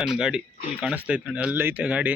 ನನ್ನ ಗಾಡಿ. ಇಲ್ಲಿ ಕಾಣಿಸ್ತಾ ಇತ್ತು ನೋಡಿ, ಅಲ್ಲೈತೆ ಗಾಡಿ.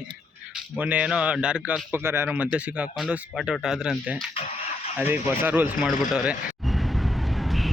ಮೊನ್ನೆ ಏನೋ ಡಾರ್ಕ್ ಹಾಕ್ಬೇಕಾರೆ ಯಾರೋ ಮತ್ತೆ ಸಿಕ್ಕಾಕೊಂಡು ಸ್ಪಾಟ್ ಔಟ್ ಆದ್ರಂತೆ. ಅದಕ್ಕೆ ಹೊಸ ರೂಲ್ಸ್ ಮಾಡಿಬಿಟ್ಟವ್ರೆ.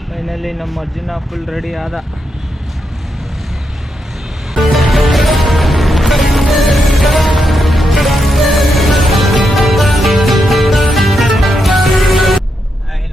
ಫೈನಲಿ ನಮ್ಮ ಅರ್ಜುನ ಫುಲ್ ರೆಡಿ ಆದ.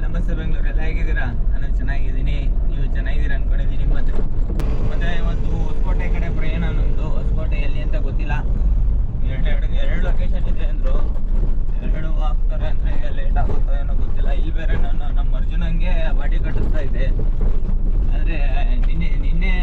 ನಮಸ್ತೆ ನಾನು ಚೆನ್ನಾಗಿದ್ದೀನಿ. ನೀವು ಚೆನ್ನಾಗಿದ್ದೀರಾ ಅನ್ಕೊಂಡಿದ್ದೀನಿ. ಮತ್ತೆ ಮತ್ತೆ ಇವತ್ತು ಹೊಸಕೋಟೆ ಕಡೆ ಪ್ರಯಾಣ ಹೊಸಕೋಟೆ ಎಲ್ಲಿ ಅಂತ ಗೊತ್ತಿಲ್ಲ. ಎರಡು ಎರಡು ಎರಡು ಲೊಕೇಶನ್ ಇದೆ ಅಂದರು. ಎರಡು ಹಾಕ್ತಾರೆ ಅಂದರೆ ಲೇಟ್ ಆಗುತ್ತೋ ಏನೋ ಗೊತ್ತಿಲ್ಲ. ಇಲ್ಲಿ ಬೇರೆ ನಾನು ನಮ್ಮ ಅರ್ಜುನಂಗೆ ಬಾಡಿ ಕಟ್ಟಿಸ್ತಾ ಇದ್ದೆ. ಆದರೆ ನಿನ್ನೆ ನಿನ್ನೆ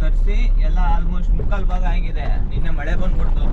ತರಿಸಿ ಎಲ್ಲ ಆಲ್ಮೋಸ್ಟ್ ಮುಕ್ಕಾಲು ಭಾಗ ಆಗಿದೆ. ನಿನ್ನೆ ಮಳೆ ಬಂದ್ಬಿಡ್ತು.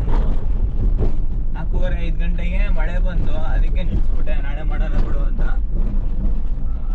ನಾಲ್ಕೂವರೆ ಐದು ಗಂಟೆಗೆ ಮಳೆ ಬಂತು ಅದಕ್ಕೆ ನಿಲ್ಸ್ಬಿಟ್ಟೆ. ನಾಳೆ ಮಾಡೋಣ ಬಿಡು ಅಂತ.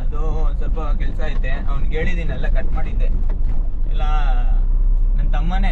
ಅದು ಒಂದು ಸ್ವಲ್ಪ ಕೆಲಸ ಐತೆ. ಅವ್ನಿಗೆ ಹೇಳಿದ್ದೀನಿ ಎಲ್ಲ ಕಟ್ ಮಾಡಿದ್ದೆ. ಎಲ್ಲ ನನ್ನ ತಮ್ಮನೇ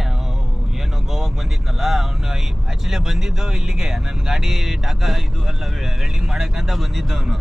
ಏನು ಗೋವಾಗೆ ಬಂದಿದ್ನಲ್ಲ, ಅವನು ಆ್ಯಕ್ಚುಲಿ ಬಂದಿದ್ದು ಇಲ್ಲಿಗೆ. ನನ್ನ ಗಾಡಿ ಟಾಕ ಇದು ಎಲ್ಲ ವೆಲ್ಡಿಂಗ್ ಮಾಡೋಕ್ಕಂತ ಬಂದಿದ್ದು ಅವನು.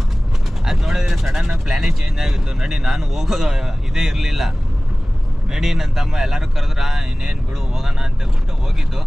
ಅದು ನೋಡಿದ್ರೆ ಸಡನ್ನಾಗಿ ಪ್ಲ್ಯಾನೇ ಚೇಂಜ್ ಆಗಿತ್ತು. ನಡಿ, ನಾನು ಹೋಗೋದು, ಇದೇ ಇರಲಿಲ್ಲ. ನಡಿ ನನ್ನ ತಮ್ಮ ಎಲ್ಲರೂ ಕರೆದ್ರ ಇನ್ನೇನು ಬಿಡು, ಹೋಗೋಣ, ಅಂತ ಬಿಟ್ಟು ಹೋಗಿದ್ದು.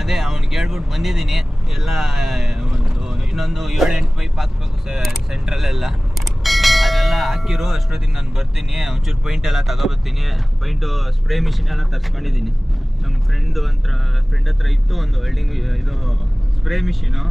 ಅದೇ, ಅವ್ನಿಗೆ ಹೇಳ್ಬಿಟ್ಟು ಬಂದಿದ್ದೀನಿ. ಎಲ್ಲ, ಒಂದು, ಇನ್ನೊಂದು ಏಳು ಎಂಟು ಪೈಪ್ ಹಾಕ್ಬೇಕು ಸೆಂಟ್ರಲ್ಲೆಲ್ಲ ಅದೆಲ್ಲ ಹಾಕಿರೋ ಅಷ್ಟೊತ್ತಿಗೆ ನಾನು ಬರ್ತೀನಿ, ಒಂಚೂರು ಪೈಂಟ್ ಎಲ್ಲ ತಗೊಬರ್ತೀನಿ. ಪೈಂಟು ಸ್ಪ್ರೇ ಮಿಷಿನ್ ಎಲ್ಲ ತರಿಸ್ಕೊಂಡಿದ್ದೀನಿ. ನಮ್ಮ ಫ್ರೆಂಡ್ ಹತ್ರ ಫ್ರೆಂಡ್ ಹತ್ರ ಇತ್ತು ಒಂದು ವೆಲ್ಡಿಂಗ್ ಇದು ಸ್ಪ್ರೇ ಮಿಷಿನು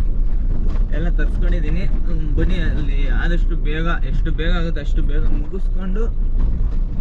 ಎಲ್ಲ ತರಿಸ್ಕೊಂಡಿದ್ದೀನಿ. ಬನ್ನಿ ಅಲ್ಲಿ, ಆದಷ್ಟು ಬೇಗ, ಎಷ್ಟು ಬೇಗ ಆಗುತ್ತೆ ಅಷ್ಟು ಬೇಗ ಮುಗಿಸ್ಕೊಂಡು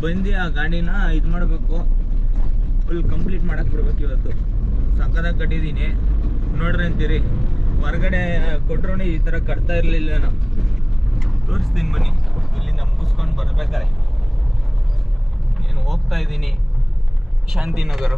ಬಂದು ಆ ಗಾಡಿನ ಇದು ಮಾಡಬೇಕು. ಫುಲ್ ಕಂಪ್ಲೀಟ್ ಮಾಡಕ್ಕೆ ಬಿಡ್ಬೇಕು ಇವತ್ತು. ಸಕ್ಕದಾಗ ಕಟ್ಟಿದ್ದೀನಿ. ನೋಡ್ರಿ ಅಂತೀರಿ, ಹೊರಗಡೆ ಕೊಟ್ರೂ ಈ ಥರ ಕಟ್ತಾ ಇರಲಿಲ್ಲ ನಾನು. ತೋರಿಸ್ತೀನಿ ಬನ್ನಿ. ಇಲ್ಲಿಂದ ಮುಗಿಸ್ಕೊಂಡು ಬರ್ಬೇಕಾರೆ. ಏನು ಹೋಗ್ತಾ ಇದ್ದೀನಿ? ಶಾಂತಿನಗರ.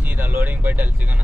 ಸೀದಾ ಲೋಡಿಂಗ್ ಬೈಟಲ್ಲಿ ಸಿಗೋಣ.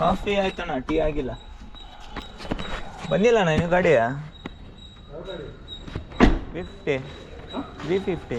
ಕಾಫಿ ಆಯ್ತಣ್ಣ ಟೀ ಆಗಿಲ್ಲ. ಬಂದಿಲ್ಲ ಇನ್ನು ಗಾಡಿಯ? ಫಿಫ್ಟಿ ತ್ರೀ ಫಿಫ್ಟಿ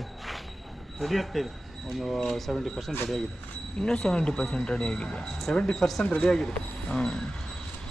ರೆಡಿ ಆಗ್ತಾಯಿದೆ ಒಂದು ಸೆವೆಂಟಿ ಪರ್ಸೆಂಟ್ ರೆಡಿ ಆಗಿದೆ. ಇನ್ನೂ ಸೆವೆಂಟಿ ಪರ್ಸೆಂಟ್ ರೆಡಿ ಆಗಿದೆ. ಸೆವೆಂಟಿ ಪರ್ಸೆಂಟ್ ರೆಡಿ ಆಗಿದೆ. ಹ್ಞೂ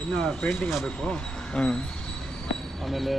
ಇನ್ನು ಪೇಂಟಿಂಗ್ ಆಗಬೇಕು. ಹ್ಞೂ ಆಮೇಲೆ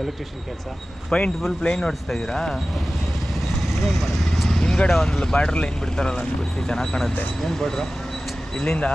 ಎಲೆಕ್ಟ್ರಿಷಿಯನ್ ಕೆಲಸ. ಪೈಂಟ್ ಫುಲ್ ಪ್ಲೇನ್ ಹೊಡಿಸ್ತಾ ಇದ್ದೀರಾ? ಏನು ಮಾಡೋದು? ಹಿಂದ್ಗಡೆ ಒಂದು ಬಾರ್ಡರ್ ಲೈನ್ ಬಿಡ್ತಾರಲ್ಲ ಬಿಡಿಸಿ ಚೆನ್ನಾಗಿ ಕಾಣುತ್ತೆ. ಏನು ಬಾರ್ಡ್ರ ಇಲ್ಲಿಂದ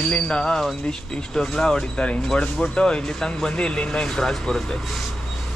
ಇಲ್ಲಿಂದ ಒಂದಿಷ್ಟು ಇಷ್ಟು ಅಗಲ ಹೊಡಿತಾರೆ. ಹಿಂಗೆ ಹೊಡೆದ್ಬಿಟ್ಟು ಇಲ್ಲಿ ತಂಗ್ ಬಂದು ಇಲ್ಲಿಂದ ಹಿಂಗೆ ಕ್ರಾಸ್ ಬರುತ್ತೆ.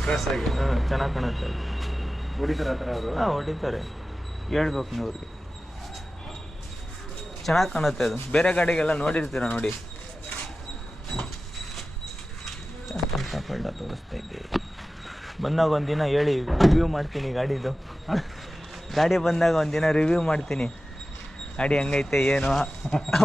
ಕ್ರಾಸ್ ಆಗಿ? ಹಾಂ ಚೆನ್ನಾಗಿ ಕಾಣುತ್ತೆ. ಹೊಡಿತಾರೆ ಆ ಥರ ಅವರು? ಹಾಂ ಹೊಡಿತಾರೆ. ಹೇಳ್ಬೇಕು ನೀವು ಅವ್ರಿಗೆ ಚೆನ್ನಾಗಿ ಕಾಣುತ್ತೆ ಅದು. ಬೇರೆ ಗಾಡಿಗೆಲ್ಲ ನೋಡಿರ್ತೀರ ನೋಡಿ? ತೋರಿಸ್ತಾ ಇದ್ದೆ ಬಂದಾಗ ಒಂದಿನ ಹೇಳಿ ರಿವ್ಯೂ ಮಾಡ್ತೀನಿ ಗಾಡಿದು. ಗಾಡಿ ಬಂದಾಗ ಒಂದಿನ ರಿವ್ಯೂ ಮಾಡ್ತೀನಿ. ಗಾಡಿ ಹೆಂಗೈತೆ, ಏನು?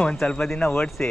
ಒಂದು ಸ್ವಲ್ಪ ದಿನ ಓಡಿಸಿ.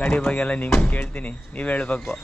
ಗಾಡಿ ಬಗ್ಗೆ ಎಲ್ಲ ನಿಮ್ಗೆ ಕೇಳ್ತೀನಿ. ನೀವು ಹೇಳ್ಬೇಕು.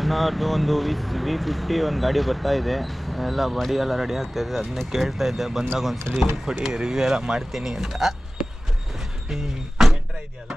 ಅನ್ನೋದು ಒಂದು ವಿ ವಿ ಫಿಫ್ಟಿ ಒಂದು ಗಾಡಿ ಬರ್ತಾ ಇದೆ. ಎಲ್ಲ ಬಾಡಿ ಎಲ್ಲ ರೆಡಿ ಆಗ್ತಾ ಇದೆ ಅದನ್ನೇ ಕೇಳ್ತಾ ಇದ್ದೆ. ಬಂದಾಗ ಒಂದ್ಸಲಿ ಕೊಡಿ ರಿವ್ಯೂ ಎಲ್ಲ ಮಾಡ್ತೀನಿ ಅಂತ. ಈ ಎಂಟ್ರ ಇದೆಯಲ್ಲ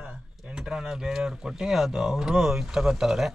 ಎಂಟ್ರನ ಬೇರೆಯವ್ರು ಕೊಟ್ಟು ಅದು ಅವರು ಇದು ತಗೋತಾವ್ರೆ.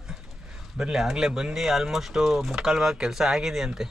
ಬರಲಿ, ಆಗಲೇ ಬಂದು ಆಲ್ಮೋಸ್ಟು ಮುಕ್ಕಾಲ್ವಾಗ ಕೆಲಸ ಆಗಿದೆಯಂತೆ.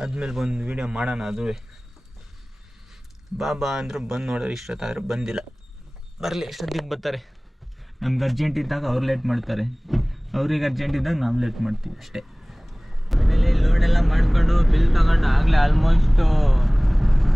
ಆದ್ಮೇಲೆ ಬಂದು ವೀಡಿಯೋ ಮಾಡೋಣ ಅದು ಬಾ ಬಾ ಅಂದರು ಬಂದು ನೋಡೋರು ಇಷ್ಟೊತ್ತಾದ್ರೆ ಬಂದಿಲ್ಲ. ಬರಲಿ ಎಷ್ಟೊತ್ತಿಗೆ ಬರ್ತಾರೆ. ನಮ್ಗೆ ಅರ್ಜೆಂಟ್ ಇದ್ದಾಗ ಅವ್ರು ಲೇಟ್ ಮಾಡ್ತಾರೆ. ಅವ್ರಿಗೆ ಅರ್ಜೆಂಟ್ ಇದ್ದಾಗ ನಾವು ಲೇಟ್ ಮಾಡ್ತೀವಿ ಅಷ್ಟೇ. ಆಮೇಲೆ ಲೋಡ್ ಎಲ್ಲ ಮಾಡ್ಕೊಂಡು ಬಿಲ್ ತಗೊಂಡು ಆಗಲೇ ಆಲ್ಮೋಸ್ಟ್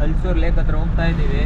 ಹಲ್ಸೂರು ಲೇಕ್ ಹತ್ರ ಹೋಗ್ತಾ ಇದ್ದೀವಿ.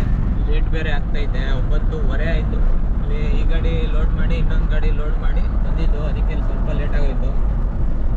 ಲೇಟ್ ಬೇರೆ ಆಗ್ತೈತೆ ಒಂಬತ್ತುವರೆ ಆಯಿತು. ಇಲ್ಲಿ ಈ ಗಾಡಿ ಲೋಡ್ ಮಾಡಿ, ಇನ್ನೊಂದು ಗಾಡಿ ಲೋಡ್ ಮಾಡಿ ಬಂದಿದ್ದು. ಅದಕ್ಕೆ ಸ್ವಲ್ಪ ಲೇಟ್ ಆಗೋಯ್ತು.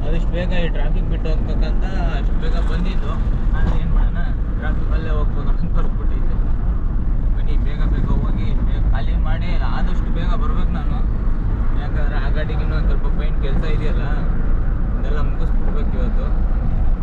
ಆದಷ್ಟು ಬೇಗ ಈ ಟ್ರಾಫಿಕ್ ಬಿಟ್ಟು ಹೋಗ್ಬೇಕಂತ ಅಷ್ಟು ಬೇಗ ಬಂದಿದ್ದು. ಆದರೆ ಏನು ಮಾಡೋಣ? ಟ್ರಾಫಿಕಲ್ಲೇ ಹೋಗ್ಬೇಕು ಅಂತ ಬಟ್ ಬನ್ನಿ, ಬೇಗ ಬೇಗ ಹೋಗಿ, ಬೇಗ ಖಾಲಿ ಮಾಡಿ ಆದಷ್ಟು ಬೇಗ ಬರ್ಬೇಕು ನಾನು. ಯಾಕಂದ್ರೆ ಆ ಗಾಡಿಗೆ ಇನ್ನೊಂದು ಸ್ವಲ್ಪ ಪೈಂಟ್ ಕೆಲಸ ಇದೆಯಲ್ಲ. ಅದೆಲ್ಲ ಮುಗಿಸ್ಬಿಡ್ಬೇಕು ಇವತ್ತು.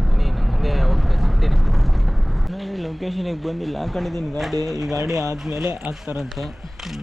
ಬನ್ನಿ, ನಾನು ಮುಂದೆ ಹೋಗ್ತಾ ಸಿಗ್ತೀನಿ ಲೊಕೇಶನಿಗೆ ಬಂದಿಲ್ಲ ಹಾಕೊಂಡಿದ್ದೀನಿ ಗಾಡಿ, ಈ ಗಾಡಿ ಆದಮೇಲೆ ಹಾಕ್ತಾರಂತೆ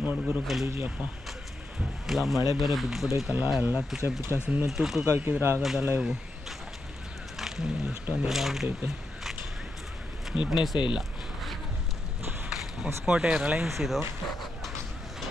ನೋಡಿದ್ರು ಗಲೀಜಿಯಪ್ಪ ಎಲ್ಲ ಮಳೆ ಬೇರೆ ಬಿದ್ದುಬಿಟ್ಟೈತಲ್ಲ ಎಲ್ಲ ಪಿಚ ಪಿಚ ಸುಮ್ಮನೆ ತೂಕಕ್ಕೆ ಹಾಕಿದ್ರೆ ಆಗೋದಲ್ಲ ಇವು. ಎಷ್ಟೊಂದು ಇದಾಗ್ಬಿಟ್ಟೈತೆ. ನೀಟ್ನೆಸ್ಸೇ ಇಲ್ಲ. ಹೊಸಕೋಟೆ ರಿಲಯನ್ಸ್ ಇದು.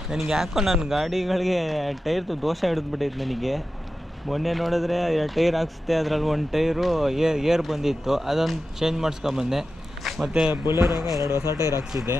ನನಗೆ ಯಾಕೋ ನನ್ನ ಗಾಡಿಗಳಿಗೆ ಟೈರ್ದು ದೋಷ ಹಿಡಿದ್ಬಿಟ್ಟೈತೆ ನನಗೆ. ಮೊನ್ನೆ ನೋಡಿದ್ರೆ ಎರಡು ಟೈರ್ ಹಾಕ್ಸಿದೆ ಅದರಲ್ಲಿ ಒಂದು ಟೈರು ಏರ್ ಏರ್ ಬಂದಿತ್ತು, ಅದೊಂದು ಚೇಂಜ್ ಮಾಡಿಸ್ಕೊಂಬಂದೆ. ಮತ್ತು ಬುಲೆರೋಗೆ ಎರಡು ಹೊಸ ಟೈರ್ ಹಾಕ್ಸಿದ್ದೆ.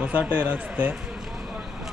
ಹೊಸ- ಟೈರ್ ಹಾಕ್ಸ್ದೆ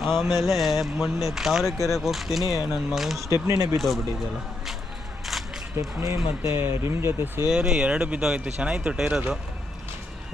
ಆಮೇಲೆ ಮೊನ್ನೆ ತಾವರೆಕೆರೆಗೆ ಹೋಗ್ತೀನಿ, ನನ್ನ ಮಗ ಸ್ಟೆಪ್ನಿನೇ ಬಿದ್ದೋಗ್ಬಿಟ್ಟಿದ್ದಲ್ಲ ಸ್ಟೆಪ್ನಿ ಮತ್ತು ರಿಮ್ ಜೊತೆ ಸೇರಿ ಎರಡು ಬಿದ್ದೋಗಿತ್ತು, ಚೆನ್ನಾಗಿತ್ತು ಟೈರ್ ಅದು.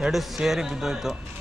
ಎರಡು ಸೇರಿ ಬಿದ್ದೋಯ್ತು.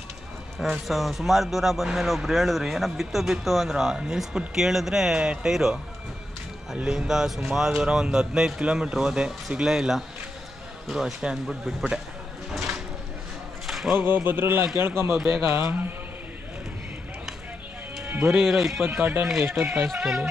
ಸ ಸುಮಾರು ದೂರ ಬಂದಮೇಲೆ ಒಬ್ರು ಹೇಳಿದ್ರು ಏನೋ ಬಿತ್ತು ಬಿತ್ತು ಅಂದ್ರೆ. ನಿಲ್ಲಿಸ್ಬಿಟ್ಟು ಕೇಳಿದ್ರೆ ಟೈರು. ಅಲ್ಲಿಂದ ಸುಮಾರು ದೂರ ಒಂದು ಹದಿನೈದು ಕಿಲೋಮೀಟ್ರ್ ಹೋದೆ ಸಿಗಲೇ ಇಲ್ಲ. ಇವರು ಅಷ್ಟೇ ಅಂದ್ಬಿಟ್ಟು ಬಿಟ್ಬಿಟ್ಟೆ. ಹೋಗು ಬದ್ರಲ್ಲ ಕೇಳ್ಕೊಂಬ ಬೇಗ. ಬರೀ ಇರೋ ಇಪ್ಪತ್ತು ಕಾಟನ್ಗೆ ಎಷ್ಟೊತ್ತು ಕಾಯಿಸ್ತಲ್ಲಿ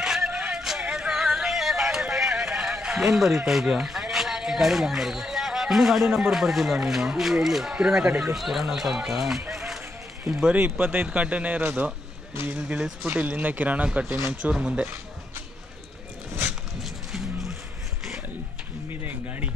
ಏನು ಬರೀತಾ ಇದೆಯಾ? ಗಾಡಿ ನಂಬರ್ ಇನ್ನೂ ಗಾಡಿ ನಂಬರ್ ಬರ್ದಿಲ್ಲ ನೀನು? ಇಲ್ಲಿ ಕಿರಣ ಕಡೆ ಕಿರಣ ಕಟ್ಟ ಇಲ್ಲಿ ಬರೀ ಇಪ್ಪತ್ತೈದು ಕಟ್ಟೆನೇ ಇರೋದು. ಇಲ್ಲಿ ಇಳಿಸ್ಬಿಟ್ಟು ಇಲ್ಲಿಂದ ಕಿರಾಣ ಕಟ್ಟಿ ಒಂಚೂರು ಮುಂದೆ. ತುಂಬಿದೆ ಗಾಡಿ.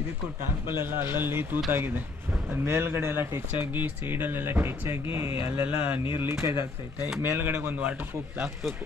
ಇದಕ್ಕೂ ಟ್ಯಾಂಪಲ್ಲೆಲ್ಲ ಅಲ್ಲಲ್ಲಿ ತೂತಾಗಿದೆ. ಅದು ಮೇಲ್ಗಡೆ ಎಲ್ಲ ಟಚ್ ಆಗಿ ಸೈಡಲ್ಲೆಲ್ಲ ಟಚ್ ಆಗಿ, ಅಲ್ಲೆಲ್ಲ ನೀರು ಲೀಕೇಜ್ ಆಗ್ತೈತೆ. ಮೇಲ್ಗಡೆಗೆ ಒಂದು ವಾಟರ್ ಪ್ರೂಫ್ ಹಾಕ್ಬೇಕು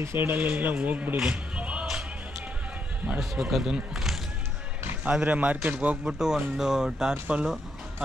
ಈ ಸೈಡಲ್ಲೆಲ್ಲ ಹೋಗ್ಬಿಡಿದೆ. ಮಾಡಿಸ್ಬೇಕು ಅದನ್ನು. ಆದರೆ ಮಾರ್ಕೆಟ್ಗೆ ಹೋಗ್ಬಿಟ್ಟು ಒಂದು ಟಾರ್ಪಲ್ಲು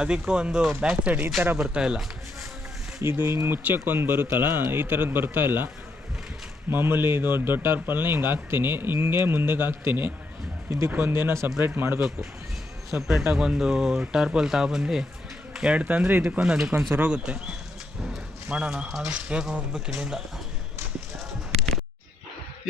ಅದಕ್ಕೂ ಒಂದು ಬ್ಯಾಕ್ ಸೈಡ್ ಈ ಥರ ಇಲ್ಲ. ಇದು ಹಿಂಗೆ ಮುಚ್ಚಕ್ಕೆ ಒಂದು ಬರುತ್ತಲ್ಲ, ಈ ಥರದ್ದು ಇಲ್ಲ. ಮಾಮೂಲಿ ಇದು ದೊಡ್ಡ ಟಾರ್ಪಲ್ನ ಹಿಂಗೆ ಹಾಕ್ತೀನಿ, ಹಿಂಗೆ ಮುಂದಕ್ಕೆ ಹಾಕ್ತೀನಿ. ಇದಕ್ಕೊಂದೇನೋ ಸಪ್ರೇಟ್ ಮಾಡಬೇಕು. ಸಪ್ರೇಟಾಗಿ ಒಂದು ಟಾರ್ಪಲ್ ತಗೊಬಂದು ಎರಡು ತಂದರೆ ಇದಕ್ಕೊಂದು ಅದಕ್ಕೊಂದು ಸರೋಗುತ್ತೆ. ಮಾಡೋಣ, ಆದಷ್ಟು ಬೇಗ ಹೋಗ್ಬೇಕು ಇಲ್ಲಿಂದ.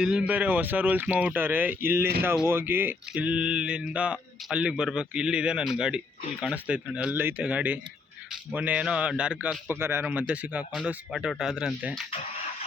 ಇಲ್ಲಿ ಬೇರೆ ಹೊಸ ರೂಲ್ಸ್ ಮಾಡ್ಬಿಟ್ಟಾರೆ. ಇಲ್ಲಿಂದ ಹೋಗಿ ಇಲ್ಲಿಂದ ಅಲ್ಲಿಗೆ ಬರ್ಬೇಕು. ಇಲ್ಲಿದೆ ನನ್ನ ಗಾಡಿ. ಇಲ್ಲಿ ಕಾಣಿಸ್ತೈತೆ ನೋಡಿ ಅಲ್ಲೈತೆ ಗಾಡಿ. ಮೊನ್ನೆ ಏನೋ ಡಾರ್ಕ್ ಹಾಕ್ಬೇಕಾರೆ ಯಾರೋ ಮತ್ತೆ ಸಿಕ್ಕಾಕೊಂಡು ಸ್ಪಾಟ್ ಔಟ್ ಆದ್ರಂತೆ.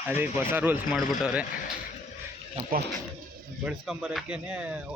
ಅದಕ್ಕೆ ಹೊಸ ರೂಲ್ಸ್ ಮಾಡಿಬಿಟ್ಟವ್ರೆ. ಅಪ್ಪ ಬೆಳೆಸ್ಕೊಂಬರೋಕ್ಕೇ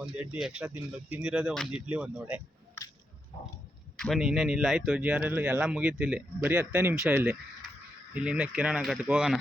ಒಂದು ಇಡ್ಲಿ ಎಕ್ಸ್ಟ್ರಾ ತಿನ್ಬೇಕು ತಿಂದಿರೋದೇ ಒಂದು ಇಡ್ಲಿ ಒಂದು ವಡೆ. ಬನ್ನಿ ಇನ್ನೇನು ಇಲ್ಲ ಆಯಿತು. ಜಿ ಆರ್ ಎಲ್ ಎಲ್ಲ ಮುಗೀತಿಲ್ಲಿ ಬರೀ ಹತ್ತೇ ನಿಮಿಷ ಇಲ್ಲಿ. ಇಲ್ಲಿಂದ ಕಿರಾಣ ಕಟ್ಟಿಗೆ ಹೋಗೋಣ.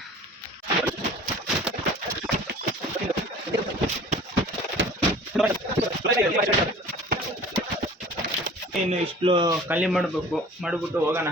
ಇನ್ನು ಇಷ್ಟು ಖಾಲಿ ಮಾಡಬೇಕು, ಮಾಡಿಬಿಟ್ಟು ಹೋಗೋಣ.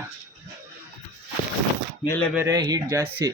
ಮೇಲೆ ಬೇರೆ ಹೀಟ್ ಜಾಸ್ತಿ.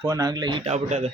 ಫೋನ್ ಆಗಲೇ ಹೀಟ್ ಆಗ್ಬಿಟ್ಟದೆ.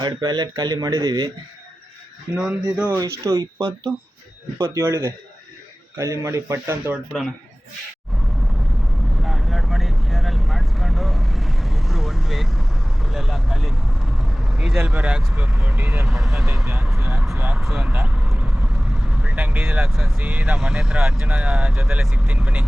ಎರಡು ಪ್ಯಾಲೆಟ್ ಖಾಲಿ ಮಾಡಿದ್ದೀವಿ. ಇನ್ನೊಂದು ಇದು ಇಷ್ಟು ಇಪ್ಪತ್ತು ಇಪ್ಪತ್ತೇಳಿದೆ ಖಾಲಿ ಮಾಡಿ ಪಟ್ಟ ಅಂತ ಹೊರಟ್ಬಿಡೋಣ ಅನ್ಲೋಡ್ ಮಾಡಿ ಕ್ಲಿಯರಲ್ಲಿ ಮಾಡಿಸ್ಕೊಂಡು ಇಬ್ಬರು ಹೊಂಟ್ವಿ. ಇಲ್ಲೆಲ್ಲ ಖಾಲಿ. ಡೀಸೆಲ್ ಬೇರೆ ಹಾಕ್ಸ್ಬೇಕು, ಡೀಸೆಲ್ ಬಡ್ಕತೈತೆ ಹಾಕ್ಸು ಹಾಕ್ಸು ಹಾಕ್ಸು ಅಂತ. ಟ್ಯಾಂಕ್ ಡೀಸೆಲ್ ಹಾಕ್ಸ್ಕೊಂಡು ಸೀದಾ ಮನೆ ಹತ್ರ ಅರ್ಜುನ ಜೊತೆಲೆ ಸಿಗ್ತೀನಿ ಬನ್ನಿ.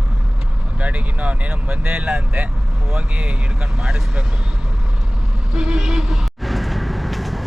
ಗಾಡಿಗೆ ಇನ್ನೂ ಅವನೇನು ಬಂದೇ ಇಲ್ಲ ಅಂತೆ. ಹೋಗಿ ಹಿಡ್ಕೊಂಡು ಮಾಡಿಸ್ಬೇಕು.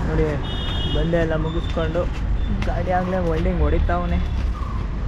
ನೋಡಿ ಬಂದೆ ಎಲ್ಲ ಮುಗಿಸ್ಕೊಂಡು ಗಾಡಿ ಆಗಲೇ ವೆಲ್ಡಿಂಗ್ ಹೊಡಿತಾವನೆ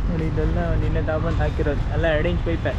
ನೋಡಿ, ಇದೆಲ್ಲ ನಿನ್ನೆ ತಾಬಂದು ಹಾಕಿರೋದು. ಎಲ್ಲ ಎರಡು ಇಂಚ್ ಪೈಪೆ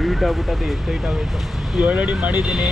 ಹೀಟ್ ಆಗ್ಬಿಟ್ಟದು, ಎಷ್ಟು ಹೀಟ್ ಆಗೋಯ್ತು ಏಳು ಅಡಿ ಮಾಡಿದ್ದೀನಿ.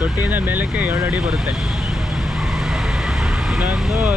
ತೊಟ್ಟಿಯಿಂದ ಮೇಲಕ್ಕೆ ಏಳು ಅಡಿ ಬರುತ್ತೆ.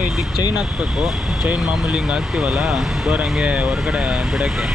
ಇಲ್ಲಿಗೆ ಚೈನ್ ಹಾಕಬೇಕು. ಚೈನ್ ಮಾಮೂಲಿ ಹಿಂಗೆ ಹಾಕ್ತೀವಲ್ಲ ಡೋರ್ ಹಂಗೆ ಹೊರಗಡೆ ಬಿಡೋಕ್ಕೆ.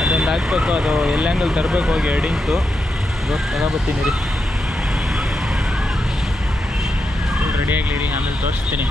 ಅದೊಂದು ಹಾಕ್ಬೇಕು, ಅದು ಎಲ್ಲ ಆ್ಯಂಗಲ್ ತರಬೇಕು ಹೋಗಿ ಎಡಿಂಗ್ಸು ತಗೊಬತ್ತೀನಿ ರೀ ರೆಡಿಯಾಗಲಿ ರೀ ಆಮೇಲೆ ತೋರಿಸ್ತೀನಿ.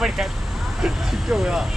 깜빡이야. 진짜 뭐야?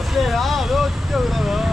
어때? 야, 너 진짜 그러면.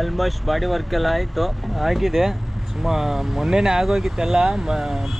ಆಲ್ಮೋಸ್ಟ್ ಬಾಡಿ ವರ್ಕ್ ಎಲ್ಲ ಆಯಿತು. ಆಗಿದೆ. ಸುಮಾ, ಮೊನ್ನೆನೇ ಆಗೋಗಿತ್ತೆಲ್ಲ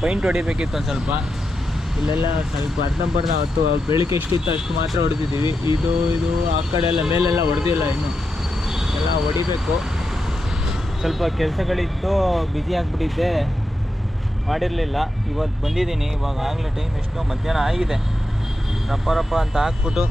ಪೈಂಟ್ ಹೊಡಿಬೇಕಿತ್ತು ಒಂದು ಸ್ವಲ್ಪ. ಇಲ್ಲೆಲ್ಲ ಸ್ವಲ್ಪ ಅರ್ಧಂಬರ್ಧ ಹೊತ್ತು ಬೆಳಿಗ್ಗೆ ಎಷ್ಟಿತ್ತು ಅಷ್ಟು ಮಾತ್ರ ಹೊಡೆದಿದ್ದೀವಿ. ಇದು ಇದು ಆ ಕಡೆ ಎಲ್ಲ ಮೇಲೆಲ್ಲ ಹೊಡೆದಿಲ್ಲ ಇನ್ನು. ಎಲ್ಲ ಹೊಡಿಬೇಕು. ಸ್ವಲ್ಪ ಕೆಲಸಗಳಿತ್ತು ಬ್ಯುಸಿ ಆಗಿಬಿಟ್ಟಿದ್ದೆ. ಮಾಡಿರಲಿಲ್ಲ. ಇವತ್ತು ಬಂದಿದ್ದೀನಿ. ಇವಾಗ ಆಗಲೇ ಟೈಮ್ ಎಷ್ಟು ಮಧ್ಯಾಹ್ನ ಆಗಿದೆ. ರಪ್ಪ ರಪ್ಪ ಅಂತ ಹಾಕ್ಬಿಟ್ಟು,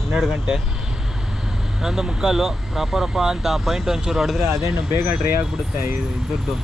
ಹನ್ನೆರಡು ಗಂಟೆ. ಹನ್ನೊಂದು ಮುಕ್ಕಾಲು ರಪ್ಪ ರಪ್ಪ ಅಂತ ಪಾಯಿಂಟ್ ಒಂಚೂರು ಹೊಡೆದ್ರೆ ಅದೇನು ಬೇಗ ಡ್ರೈ ಆಗಿಬಿಡುತ್ತೆ ಇದ್ರದ್ದು.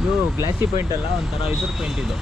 ಇದು ಗ್ಲಾಸಿ ಪಾಯಿಂಟ್ ಅಲ್ಲ, ಒಂಥರ ಇದ್ರ ಪಾಯಿಂಟ್ ಇದು.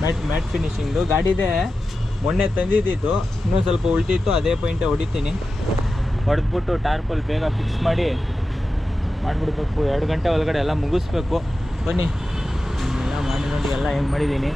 ಮ್ಯಾಟ್ ಮ್ಯಾಟ್ ಫಿನಿಶಿಂಗ್ದು ಗಾಡಿದೆ ಮೊನ್ನೆ ತಂದಿದ್ದಿತ್ತು ಇನ್ನೂ ಸ್ವಲ್ಪ ಉಳ್ತಿತ್ತು ಅದೇ ಪಾಯಿಂಟೇ ಹೊಡಿತೀನಿ. ಹೊಡೆದ್ಬಿಟ್ಟು ಟಾರ್ಪಲ್ ಬೇಗ ಫಿಕ್ಸ್ ಮಾಡಿ ಮಾಡಿಬಿಡ್ಬೇಕು. ಎರಡು ಗಂಟೆ ಒಳಗಡೆ ಎಲ್ಲ ಮುಗಿಸ್ಬೇಕು. ಬನ್ನಿ. ಎಲ್ಲ ಮಾಡಿ ನೋಡಿ, ಎಲ್ಲ ಹೆಂಗೆ ಮಾಡಿದ್ದೀನಿ.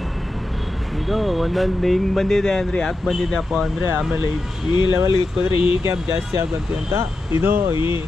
ಇದು ಒಂದೊಂದು ಹಿಂಗೆ ಬಂದಿದೆ ಅಂದರೆ ಯಾಕೆ ಬಂದಿದೆಯಪ್ಪ ಅಂದರೆ ಆಮೇಲೆ ಈ- ಲೆವೆಲ್ಗೆ ಇಕ್ಕಿದ್ರೆ ಈ ಗ್ಯಾಪ್ ಜಾಸ್ತಿ ಆಗುತ್ತೆ ಅಂತ ಇದು ಈ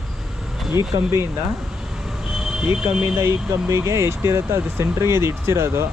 ಈ ಕಂಬಿಯಿಂದ. ಈ ಕಂಬಿಯಿಂದ ಈ ಕಂಬಿಗೆ ಎಷ್ಟಿರುತ್ತೋ ಅದು ಸೆಂಟ್ರಿಗೆ ಇದು ಇಡ್ಸಿರೋದು.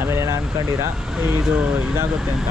ಆಮೇಲೆ ನಾನು ಅನ್ಕೊಂಡಿರ? ಇದು ಇದಾಗುತ್ತೆ ಅಂತ.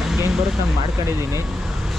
ಹಂಗೆ ಹೆಂಗೆ ಬರುತ್ತೆ, ಹಂಗೆ ಮಾಡ್ಕೊಂಡಿದ್ದೀನಿ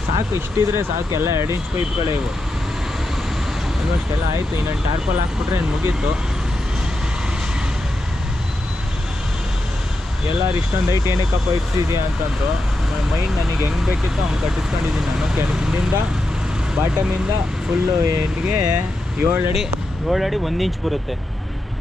ಸಾಕು, ಇಷ್ಟಿದ್ರೆ ಸಾಕು, ಎಲ್ಲ ಎರಡು ಇಂಚ್ ಪೈಪ್ಗಳೇ ಇವು. ಆಲ್ಮೋಸ್ಟ್ ಎಲ್ಲ ಆಯಿತು, ಇನ್ನೊಂದು ಟಾರ್ಪಲ್ ಹಾಕ್ಬಿಟ್ರೆ ಇನ್ನು ಮುಗೀತು. ಎಲ್ಲರೂ ಇಷ್ಟೊಂದು ಹೈಟ್ ಏನಕ್ಕಪ್ಪ ಇಡ್ಸಿದ್ಯಾ ಅಂತಂದ್ರು ಮೈಂಡ್ ನನಗೆ ಹೆಂಗೆ ಬೇಕಿತ್ತು ಹಂಗೆ ಕಟ್ಟಿಸ್ಕೊಂಡಿದ್ದೀನಿ ನಾನು. ಹಿಂದಿಂದ ಬಾಟಮಿಂದ ಫುಲ್ಲು ಎಂಡ್ಗೆ ಏಳು ಅಡಿ ಏಳು ಅಡಿ ಒಂದು ಇಂಚ್ ಬರುತ್ತೆ.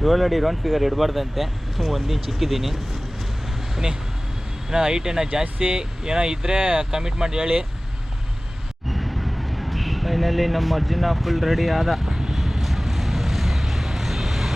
ಏಳು ಅಡಿ ರೌಂಡ್ ಫಿಗರ್ ಇಡಬಾರ್ದಂತೆ. ಒಂದು ಇಂಚ್ ಇಕ್ಕಿದ್ದೀನಿ. ಏನೇ ಏನೋ ಹೈಟ್ ಏನೋ ಜಾಸ್ತಿ ಏನೋ ಇದ್ದರೆ ಕಮಿಟ್ ಮಾಡಿ ಹೇಳಿ. ಫೈನಲಿ ನಮ್ಮ ಅರ್ಜುನ ಫುಲ್ ರೆಡಿ ಆದ.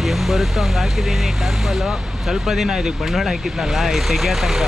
ಹೆಂಗೆ ಬರುತ್ತೋ ಹಂಗೆ ಹಾಕಿದ್ದೀನಿ ಟರ್ಮಲ್ಲು ಸ್ವಲ್ಪ ದಿನ ಇದಕ್ಕೆ ಬಂಡವಾಳ ಹಾಕಿದ್ನಲ್ಲ, ಈ ತೆಗಿಯೋ ತನಕ.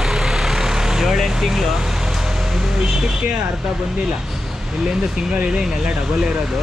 ಏಳೆಂಟು ತಿಂಗಳು. ಇದು ಇಷ್ಟಕ್ಕೆ ಅರ್ಧ ಬಂದಿಲ್ಲ. ಇಲ್ಲಿಂದ ಸಿಂಗಲ್ ಇದೆ, ಇನ್ನೆಲ್ಲ ಡಬಲ್ ಇರೋದು.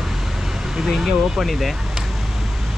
ಇದು ಹಿಂಗೆ ಓಪನ್ ಇದೆ.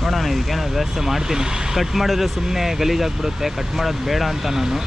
ನೋಡೋಣ, ಇದಕ್ಕೇನೋ ವ್ಯವಸ್ಥೆ ಮಾಡ್ತೀನಿ. ಕಟ್ ಮಾಡಿದ್ರೆ ಸುಮ್ಮನೆ ಗಲೀಜಾಗ್ಬಿಡುತ್ತೆ ಕಟ್ ಮಾಡೋದು ಬೇಡ ಅಂತ ನಾನು.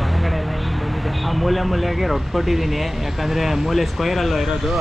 ಹೊರಗಡೆ ಎಲ್ಲ ಹಿಂಗೆ ಬಂದಿದೆ. ಆ ಮೂಲೆ ಮೂಲೆಗೆ ರೊಟ್ಟು ಕೊಟ್ಟಿದ್ದೀನಿ. ಯಾಕಂದರೆ ಮೂಲೆ ಸ್ಕ್ವೈರಲ್ಲೋ ಇರೋದು.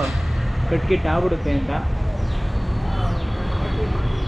ಕಟ್ಕಿಟ್ಟು ಆಗ್ಬಿಡುತ್ತೆ ಅಂತ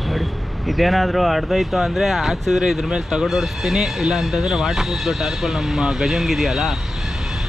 ನೋಡಿ ಇದೇನಾದರೂ ಅರ್ಧೋಯ್ತು ಅಂದರೆ ಹಾಕ್ಸಿದ್ರೆ ಇದ್ರ ಮೇಲೆ ತಗೊಂಡೋಡಿಸ್ತೀನಿ, ಇಲ್ಲ ಅಂತಂದರೆ ವಾಟರ್ ಪ್ರೂಫ್ದು ಟಾರ್ಪಲ್ ನಮ್ಮ ಗಜಂಗ್ ಇದೆಯಲ್ಲ,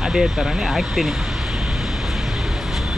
ಅದೇ ಥರನೇ ಹಾಕ್ತೀನಿ.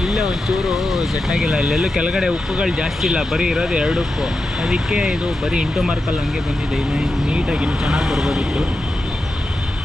ಇಲ್ಲೇ ಒಂಚೂರು ಸೆಟ್ಟಾಗಿಲ್ಲ ಇಲ್ಲೆಲ್ಲೂ ಕೆಳಗಡೆ ಉಪ್ಪುಗಳು ಜಾಸ್ತಿ ಇಲ್ಲ. ಬರೀ ಇರೋದು ಎರಡು ಉಪ್ಪು. ಅದಕ್ಕೆ ಇದು ಬರೀ ಇಂಟು ಮಾರ್ಕಲ್ಲಿ ಹಂಗೆ ಬಂದಿದೆ. ಇನ್ನು ನೀಟಾಗಿ ಇನ್ನು ಚೆನ್ನಾಗಿ ಬರ್ಬೋದಿತ್ತು.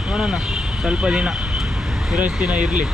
ನೋಡೋಣ. ಸ್ವಲ್ಪ ದಿನ. ಇರೋಷ್ಟು ದಿನ ಇರಲಿ.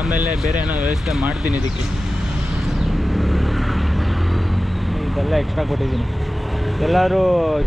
ಆಮೇಲೆ ಬೇರೆ ಏನೋ ವ್ಯವಸ್ಥೆ ಮಾಡ್ತೀನಿ ಇದಕ್ಕೆ. ಇದೆಲ್ಲ ಎಕ್ಸ್ಟ್ರಾ ಕೊಟ್ಟಿದ್ದೀನಿ. ಎಲ್ಲರೂ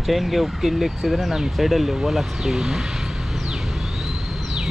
ಚೈನ್ಗೆ ಉಕ್ಕಿ ಇಲ್ಲಿಕ್ಸಿದ್ರೆ ನಾನು ಸೈಡಲ್ಲಿ ಓಲ್ ಹಾಕ್ಸ್ತಿದ್ದೀನಿ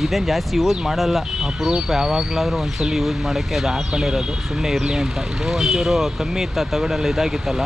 ಇದೇನು ಜಾಸ್ತಿ ಯೂಸ್ ಮಾಡಲ್ಲ. ಅಪರೂಪ ಯಾವಾಗಲಾದರೂ ಒಂದ್ಸಲ ಯೂಸ್ ಮಾಡೋಕ್ಕೆ ಅದು ಹಾಕ್ಕೊಂಡಿರೋದು ಸುಮ್ಮನೆ ಇರಲಿ ಅಂತ. ಇದು ಒಂಚೂರು ಕಮ್ಮಿ ಇತ್ತ ತಗಡೆಲ್ಲ ಇದಾಗಿತ್ತಲ್ಲ,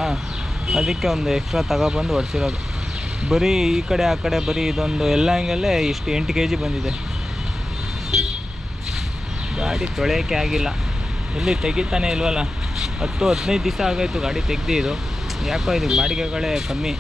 ಅದಕ್ಕೆ ಒಂದು ಎಕ್ಸ್ಟ್ರಾ ತಗೊಬಂದು ಹೊಡ್ಸಿರೋದು ಬರೀ ಈ ಕಡೆ ಆ ಕಡೆ ಬರೀ ಇದೊಂದು ಎಲ್ಲ ಹಿಂಗಲ್ಲೇ ಇಷ್ಟು ಎಂಟು ಕೆ ಜಿ ಬಂದಿದೆ. ಗಾಡಿ ತೊಳೆಯೋಕ್ಕೆ ಆಗಿಲ್ಲ. ಎಲ್ಲಿ ತೆಗಿತಾನೆ ಇಲ್ವಲ್ಲ? ಹತ್ತು ಹದಿನೈದು ದಿವಸ ಆಗೋಯ್ತು ಗಾಡಿ ತೆಗ್ದು ಇದು. ಯಾಕೋ ಇದು ಬಾಡಿಗೆಗಳೇ ಕಮ್ಮಿ.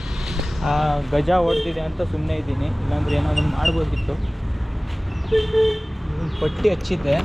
ಗಜ ಹೊಡೆದಿದೆ ಅಂತ ಸುಮ್ಮನೆ ಇದ್ದೀನಿ. ಇಲ್ಲಾಂದ್ರೆ ಏನಾದರೂ ಮಾಡ್ಬೋದಿತ್ತು. ಪಟ್ಟಿ ಹಚ್ಚಿದ್ದೆ.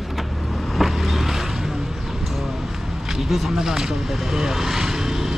ಇದು ಸಣ್ಣದ ಅನ್ಕೊಂಡ್ಬಿಟ್ಟಿದೆ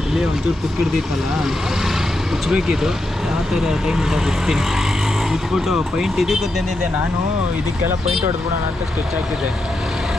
ಇಲ್ಲಿ ಒಂಚೂರು ಕುಕ್ಕಿಡ್ದಿತ್ತಲ್ಲ? ಮುಚ್ಚಬೇಕಿದು ಯಾವ ಥರ ಟೈಮಿಂದ ಬಿಡ್ತೀನಿ? ಬಿಟ್ಬಿಟ್ಟು ಪೈಂಟ್ ಇದಕ್ಕೆ ತಂದಿದ್ದೆ ನಾನು. ಇದಕ್ಕೆಲ್ಲ ಪೈಂಟ್ ಹೊಡೆದ್ಬಿಡೋಣ ಅಂತ ಸ್ಕೆಚ್ ಹಾಕಿದ್ದೆ.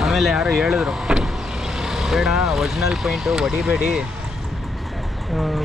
ಆಮೇಲೆ ಯಾರೋ ಹೇಳಿದ್ರು. ಬೇಡ ಒರಿಜಿನಲ್ ಪೈಂಟು ಹೊಡಿಬೇಡಿ.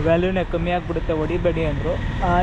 ವ್ಯಾಲ್ಯೂನೇ ಕಮ್ಮಿ ಆಗಿಬಿಡುತ್ತೆ, ಹೊಡಿಬೇಡಿ ಅಂದರು.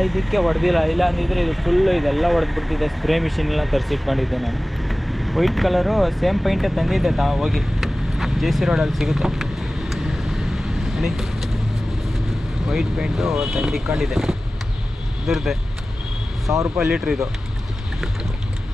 ಇದಕ್ಕೆ ಹೊಡೆದಿಲ್ಲ. ಇಲ್ಲ ಅಂದಿದ್ರೆ ಇದು ಫುಲ್ಲು ಇದೆಲ್ಲ ಹೊಡೆದ್ಬಿಡ್ತಿದೆ ಸ್ಪ್ರೇ ಮಿಷಿನೆಲ್ಲ ತರಿಸಿಟ್ಕೊಂಡಿದ್ದೆ ನಾನು. ವೈಟ್ ಕಲರು ಸೇಮ್ ಪೈಂಟೇ ತಂದಿದ್ದೆ ತಾ ಹೋಗಿ. ಜೆ ಸಿ ರೋಡಲ್ಲಿ ಸಿಗುತ್ತೆ. ನೋಡಿ. ವೈಟ್ ಪೇಂಟು ತಂದಿಟ್ಕೊಂಡಿದ್ದೆ. ಇದ್ರದ್ದೆ. ಸಾವಿರ ರೂಪಾಯಿ ಲೀಟ್ರ್ ಇದು.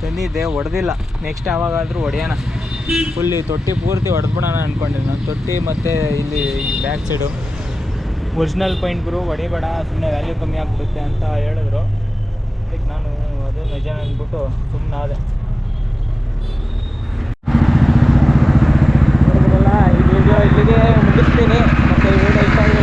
ತಂದಿದ್ದೆ, ಹೊಡೆದಿಲ್ಲ. ನೆಕ್ಸ್ಟ್ ಯಾವಾಗಾದರೂ ಹೊಡೆಯೋಣ. ಫುಲ್ ಈ ತೊಟ್ಟಿ ಪೂರ್ತಿ ಹೊಡೆದ್ಬಿಡೋಣ ಅಂದ್ಕೊಂಡೆ ನಾನು. ತೊಟ್ಟಿ ಮತ್ತು ಇಲ್ಲಿ ಬ್ಯಾಕ್ ಸೈಡು ಒರಿಜಿನಲ್ ಪೈಂಟ್ ಗುರು ಹೊಡಿಬೇಡ ಸುಮ್ಮನೆ ವ್ಯಾಲ್ಯೂ ಕಮ್ಮಿ ಆಗ್ಬಿಡುತ್ತೆ ಅಂತ ಹೇಳಿದ್ರು. ಅದಕ್ಕೆ ನಾನು ಅದು ನಿಜ ಅಂದ್ಬಿಟ್ಟು ಸುಮ್ಮನೆ ಆದೆ. ಈ ವಿಡಿಯೋ ಇಲ್ಲಿಗೆ ಮುಗಿಸ್ತೀನಿ. ಮತ್ತು ಈ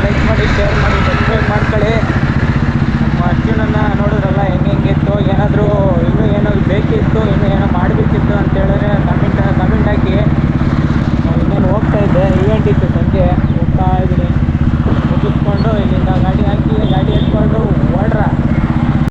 ಲೈಕ್ ಮಾಡಿ ಶೇರ್ ಮಾಡಿ ಸಬ್ಸ್ಕ್ರೈಬ್ ಮಾಡ್ಕೊಳ್ಳಿ. ನಮ್ಮ ಅರ್ಜುನನ್ನ ನೋಡಿದ್ರಲ್ಲ, ಹೆಂಗೆ ಹೆಂಗಿತ್ತು ಏನಾದರೂ ಇನ್ನೂ ಏನೋ ಬೇಕಿತ್ತು, ಇನ್ನೂ ಏನೋ ಮಾಡಬೇಕಿತ್ತು ಅಂತ ಹೇಳಿದ್ರೆ ಕಮೆಂಟ್ ಕಮೆಂಟ್ ಹಾಕಿ. ನಾನು ಇನ್ನೇನು ಹೋಗ್ತಾ ಇದ್ದೆ ಇವೆಂಟ್ ಇತ್ತು ಸಂಜೆ. ಹೋಗ್ತಾ ಇದ್ದೀನಿ. ಎತ್ಕೊಂಡು ಇಲ್ಲಿಂದ ಗಾಡಿ ಹಾಕಿ ಗಾಡಿ ಎತ್ಕೊಂಡು ಹೊರ್ಡ್ರ.